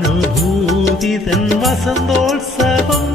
അനുഭൂതി തൻ വസന്തോത്സവം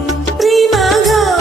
തന്റെ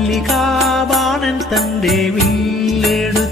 മല്ലികാബാണൻ തന്റെ വില്ലെടുത്തു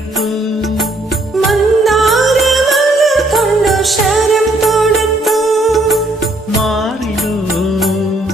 మారిలో.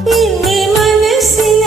నిన్నే మనసిన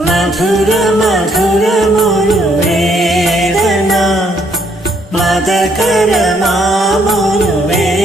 మధుర మధుర వేదన మదకర మామోను వేదన